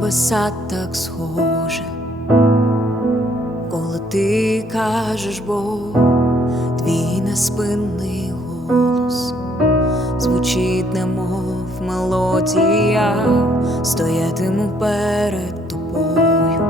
небеса так схоже, коли ти кажеш Бог, твій неспинний голос звучить, немов мелодія, стоятиму перед тобою,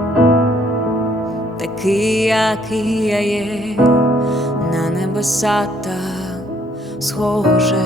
такий, який я є, на небеса так схоже,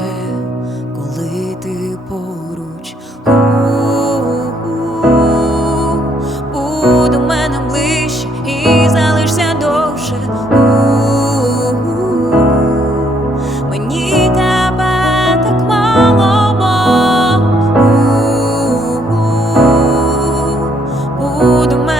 tudo mais.